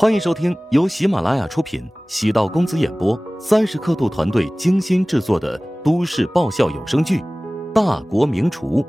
欢迎收听由喜马拉雅出品、喜道公子演播、三十刻度团队精心制作的都市爆笑有声剧《大国名厨》，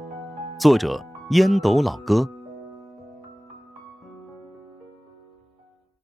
作者烟斗老哥，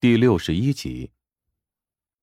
第六十一集。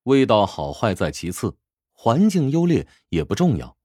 味道好坏在其次，环境优劣也不重要，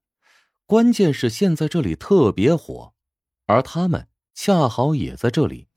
关键是现在这里特别火，而他们恰好也在这里。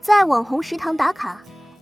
在网红食堂打卡。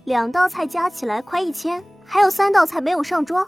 两道菜加起来快一千，还有三道菜没有上桌，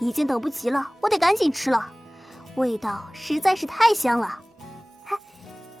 已经等不及了，我得赶紧吃了，味道实在是太香了。嗨，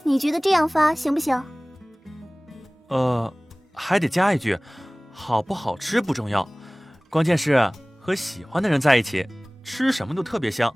你觉得这样发行不行？呃，还得加一句，好不好吃不重要，关键是和喜欢的人在一起，吃什么都特别香。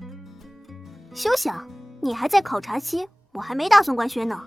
休想，你还在考察期，我还没打算官宣呢。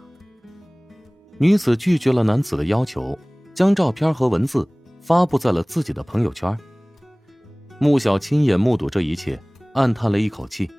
女子拒绝了男子的要求，将照片和文字。发布在了自己的朋友圈。穆小亲眼目睹这一切，暗叹了一口气。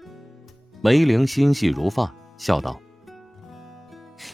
梅玲心细如发，笑道：“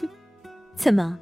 哼，怎么，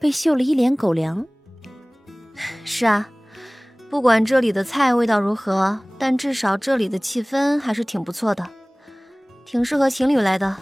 被秀了一脸狗粮？是啊，不管这里的菜味道如何，但至少这里的气氛还是挺不错的，挺适合情侣来的。”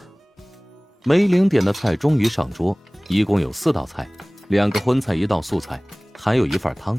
梅玲点的菜终于上桌，一共有四道菜，两个荤菜，一道素菜，还有一份汤。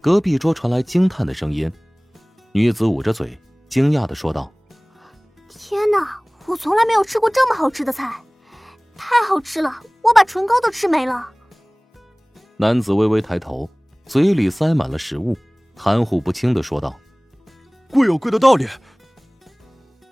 隔壁桌传来惊叹的声音，女子捂着嘴，惊讶的说道：“天哪，我从来没有吃过这么好吃的菜，太好吃了，我把唇膏都吃没了。”男子微微抬头，嘴里塞满了食物，含糊不清的说道：“贵有贵的道理。”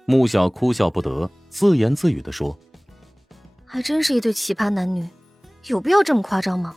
穆小哭笑不得，自言自语的说：“还真是一对奇葩男女，有必要这么夸张吗？”“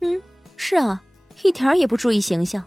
嗯，是啊。”一点儿也不注意形象。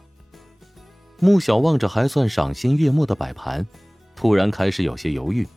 穆小望着还算赏心悦目的摆盘，突然开始有些犹豫。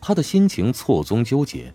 他的心情错综纠结，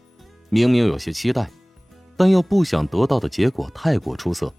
明明有些期待，但又不想得到的结果太过出色。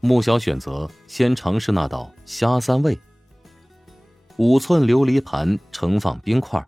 穆小选择先尝试那道虾三味。五寸琉璃盘盛放冰块，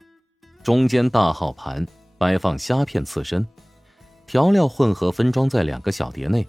中间大号盘摆放虾片刺身，调料混合分装在两个小碟内。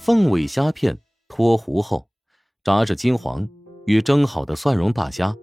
凤尾虾片脱糊后，炸至金黄，与蒸好的蒜蓉大虾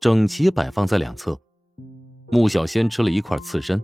整齐摆放在两侧。穆小先吃了一块刺身，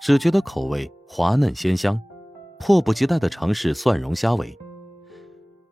只觉得口味滑嫩鲜香，迫不及待的尝试蒜蓉虾尾，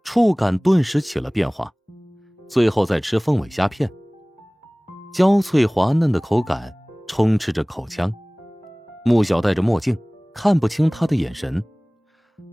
触感顿时起了变化。最后再吃凤尾虾片，焦脆滑嫩的口感充斥着口腔。穆小戴着墨镜，看不清他的眼神。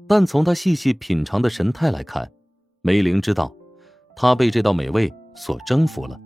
但从他细细品尝的神态来看，梅玲知道，他被这道美味所征服了。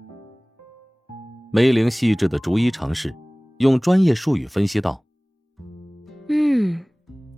梅玲细致的逐一尝试，用专业术语分析道：“嗯，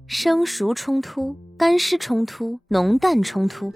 生熟冲突、干湿冲突、浓淡冲突，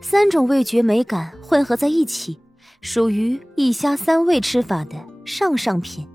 三种味觉美感混合在一起，属于一虾三味吃法的上上品。”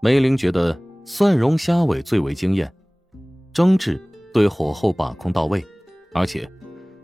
梅玲觉得蒜蓉虾尾最为惊艳，蒸制。对火候把控到位，而且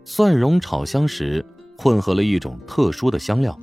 蒜蓉炒香时混合了一种特殊的香料，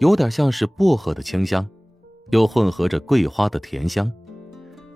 有点像是薄荷的清香，又混合着桂花的甜香，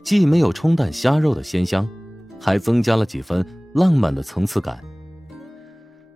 既没有冲淡虾肉的鲜香，还增加了几分浪漫的层次感。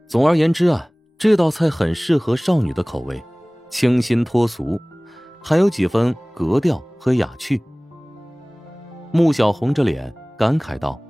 总而言之啊，这道菜很适合少女的口味，清新脱俗，还有几分格调和雅趣。穆小红着脸感慨道。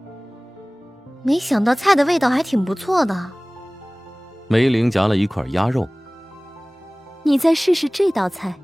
没想到菜的味道还挺不错的。梅玲夹了一块鸭肉，你再试试这道菜。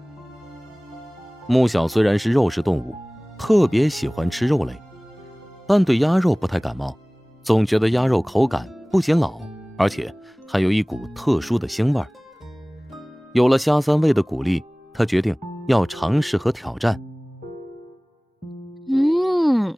穆小虽然是肉食动物，特别喜欢吃肉类，但对鸭肉不太感冒，总觉得鸭肉口感不仅老，而且还有一股特殊的腥味儿。有了虾三味的鼓励，他决定要尝试和挑战。嗯，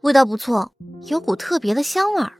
味道不错。有股特别的香味儿。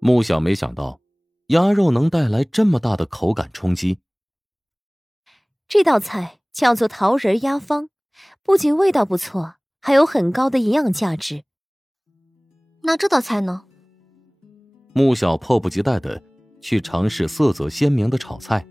穆小没想到，鸭肉能带来这么大的口感冲击。这道菜叫做桃仁鸭方，不仅味道不错，还有很高的营养价值。那这道菜呢？穆小迫不及待的去尝试色泽鲜明的炒菜，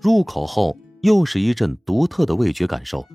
入口后又是一阵独特的味觉感受。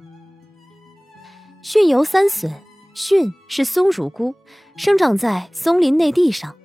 熏油三笋。蕈是松乳菇，生长在松林内地上，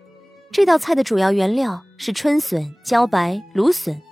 这道菜的主要原料是春笋、茭白、芦笋，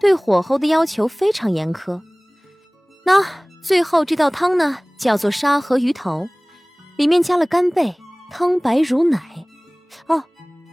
对火候的要求非常严苛。那最后这道汤呢，叫做沙河鱼头，里面加了干贝，汤白如奶。哦，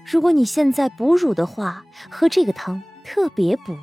如果你现在哺乳的话，喝这个汤特别补。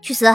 去死！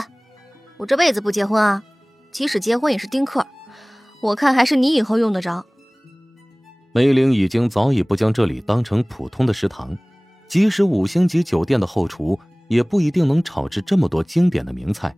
我这辈子不结婚啊，即使结婚也是丁克。我看还是你以后用得着。梅玲已经早已不将这里当成普通的食堂，即使五星级酒店的后厨也不一定能炒制这么多经典的名菜。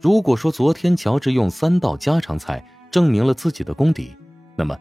如果说昨天乔治用三道家常菜证明了自己的功底，那么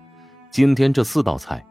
今天这四道菜，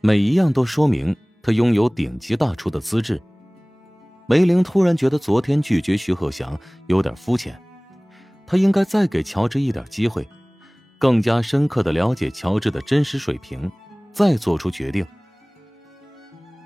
每一样都说明他拥有顶级大厨的资质。梅玲突然觉得昨天拒绝徐鹤翔有点肤浅，他应该再给乔治一点机会。更加深刻的了解乔治的真实水平，再做出决定。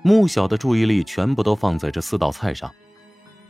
穆小的注意力全部都放在这四道菜上，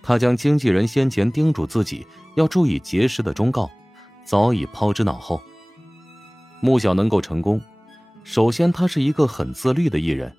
他将经纪人先前叮嘱自己要注意节食的忠告，早已抛之脑后。穆小能够成功，首先他是一个很自律的艺人，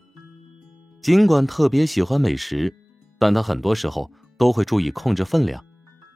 尽管特别喜欢美食，但他很多时候都会注意控制分量，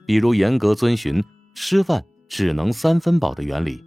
比如严格遵循吃饭只能三分饱的原理。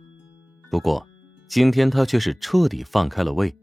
不过，今天他却是彻底放开了胃，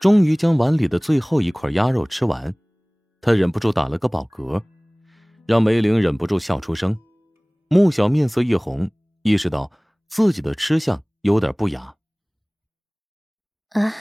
终于将碗里的最后一块鸭肉吃完，他忍不住打了个饱嗝，让梅玲忍不住笑出声。穆小面色一红，意识到自己的吃相有点不雅。啊，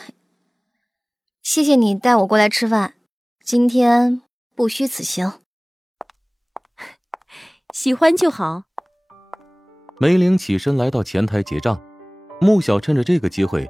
谢谢你带我过来吃饭，今天不虚此行。喜欢就好。梅玲起身来到前台结账。穆小趁着这个机会，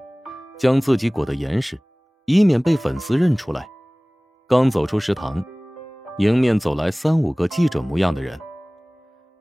将自己裹得严实，以免被粉丝认出来。刚走出食堂，迎面走来三五个记者模样的人，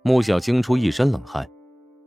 穆小惊出一身冷汗，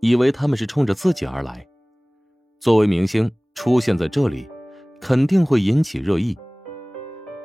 以为他们是冲着自己而来。作为明星出现在这里，肯定会引起热议。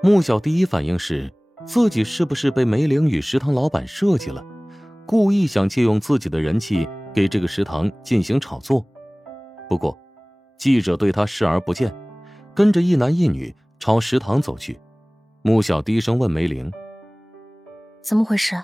穆小第一反应是，自己是不是被梅玲与食堂老板设计了，故意想借用自己的人气给这个食堂进行炒作。不过，记者对他视而不见，跟着一男一女朝食堂走去。穆小低声问梅玲：“怎么回事？”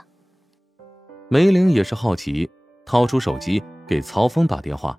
梅玲也是好奇，掏出手机给曹峰打电话：“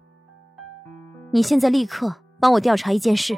你现在立刻帮我调查一件事。”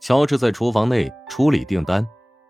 乔治在厨房内处理订单，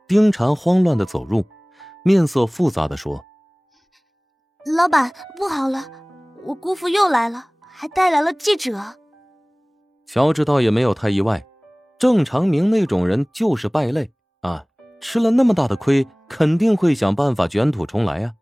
丁婵慌乱的走入，面色复杂的说：“老板，不好了，我姑父又来了。”还带来了记者。乔治倒也没有太意外，郑长明那种人就是败类啊，吃了那么大的亏，肯定会想办法卷土重来啊。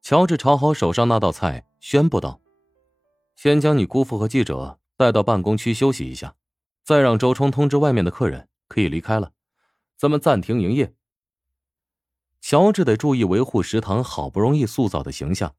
乔治炒好手上那道菜，宣布道：“先将你姑父和记者带到办公区休息一下，再让周冲通知外面的客人可以离开了，咱们暂停营业。”乔治得注意维护食堂好不容易塑造的形象，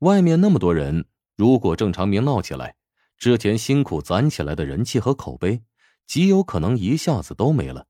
外面那么多人。如果郑长明闹起来，之前辛苦攒起来的人气和口碑，极有可能一下子都没了。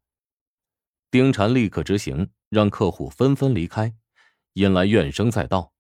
丁婵立刻执行，让客户纷纷离开，引来怨声载道。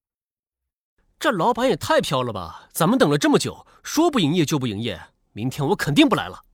这老板也太飘了吧！咱们等了这么久，说不营业就不营业，明天我肯定不来了。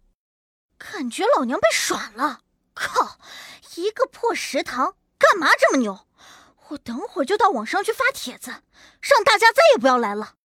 感觉老娘被耍了！靠，一个破食堂，干嘛这么牛？我等会儿就到网上去发帖子，让大家再也不要来了。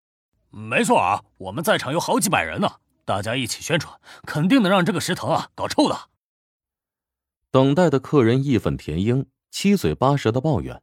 没错啊，我们在场有好几百人呢，大家一起宣传，肯定能让这个食堂啊搞臭的。等待的客人义愤填膺，七嘴八舌的抱怨，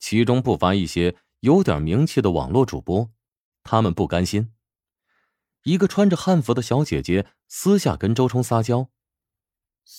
其中不乏一些有点名气的网络主播，他们不甘心。一个穿着汉服的小姐姐私下跟周冲撒娇：“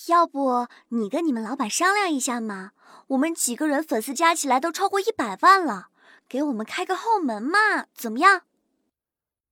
要不你跟你们老板商量一下嘛，我们几个人粉丝加起来都超过一百万了，给我们开个后门嘛，怎么样？”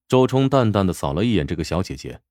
周冲淡淡的扫了一眼这个小姐姐，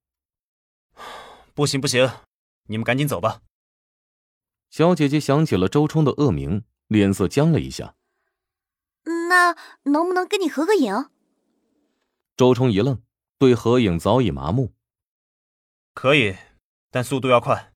不行不行，你们赶紧走吧。小姐姐想起了周冲的恶名，脸色僵了一下。那能不能跟你合个影？周冲一愣，对合影早已麻木。可以，但速度要快。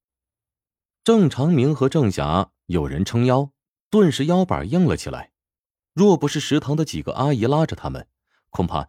郑长明和郑霞有人撑腰，顿时腰板硬了起来。若不是食堂的几个阿姨拉着他们，恐怕。